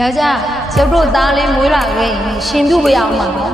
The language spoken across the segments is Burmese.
ယောက်ျားကျုပ်တို့သားလေးမွေးလာခဲ့ရင်ရှင်သူ့ပြရအောင်ပါနော်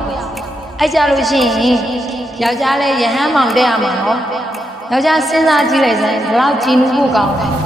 အဲ့ကြလို့ရှိရင်ယောက်ျားလည်းယဟန်မောင်တက်ရမှာနော်ယောက်ျားစဉ်းစားကြည့်လိုက်စမ်းဘယ်လောက်ကြည်နူးဖို့ကောင်းလဲကို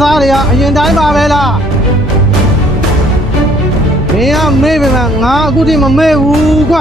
စားတွေကအရင်တိုင်းပါပဲလားမင်းကမေ့ပြီမငါအခုထိမမေ့ဘူးကွ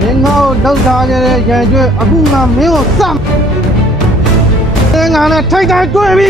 မင်းငါ့ကိုလောက်ထားခဲ့တဲ့ရန်ကျွဲအခုငါမင်းကိုစမ်းမင်းငါနဲ့ထိုက်ထိုက်တွေ့ပြီ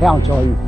ဟဲ့အောင်ကျော်ကြီးမ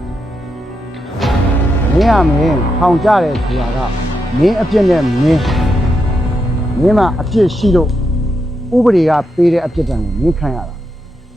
င်းကမင်းထောင်ကြတယ်ဆိုတာကမင်းအပြစ်နဲ့မင်းမင်းမှာအပြစ်ရှိလို့ဥပဒေကပေးတဲ့အပြစ်တန်ကိုမင်းခံရတာ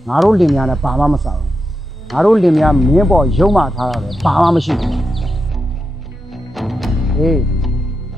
ငါတို့လင်များနဲ့ဘာမှမဆိုင်ဘူးငါတို့လင်များမင်းပေါ်ရုံမှထားတာလည်းဘာမှမရှိဘူးအေး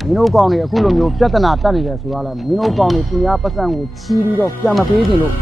မင်းတို့ကောင်တွေအခုလိုမျိုးပြဿနာတက်နေတယ်ဆိုတာလည်းမင်းတို့ကောင်တွေသူများပတ်စံကိုချီးပြီးတော့ပြန်မပေးခြင်းလို့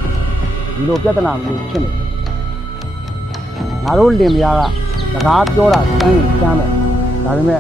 ဒီလိုပြဿနာမျိုးဖြစ်နေတယ်ငါတို့လင်မယားကစကားပြောတာစမ်းရင်စမ်းမယ် ဒါပေမဲ့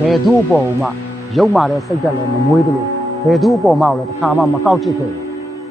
ဘယ်သူ့အပေါ်မှာရုပ်မာတဲ့စိတ်တက်လည်းမမွေးသလိုဘယ်သူ့အပေါ်မှာလည်းတစ်ခါမှမကောက်ချစ်ခဲ့ဘူး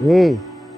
ဟေး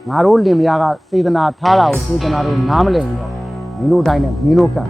ငါတို့လင်မယားကစေတနာထားတာကိုစေတနာတို့နားမလည်ရင်တော့မင်းတို့တိုင်းနဲ့မင်းတို့ကံ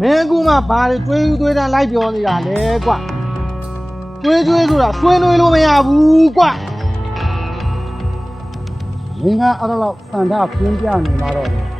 မင်းကူမှဘာတွေတွေးယူတွေးတန်းလိုက်ပြောနေတာလဲကွတွေးကျွေးဆိုတာဆွေးနွေးလို့မရဘူးကွမင်းကအဲ့ဒါလောက်စန္ဒပြင်းပြနေမှာတော့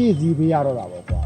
ဖြည့်စည်းပေးရတော့တာပေါ့ကွာ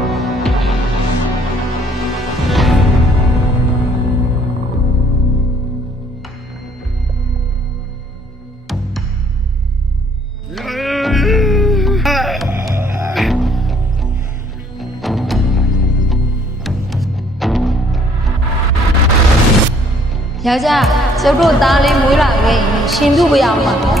ယောက်ျားကျုပ်တို့သားလေးမွေးလာခဲ့ရင်ရှင်သူဘယ်အောင်မှာနော်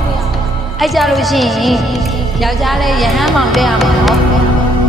အဲ့ကြလို့ရှိရင်ယောက်ျားလည်းယဟန်မောင်တက်ရမှာနော်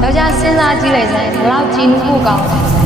ယောက်ျားစဉ်းစားကြည့်လိုက်စမ်းဘယ်လောက်ကြည်နူးဖို့ကောင်းလဲ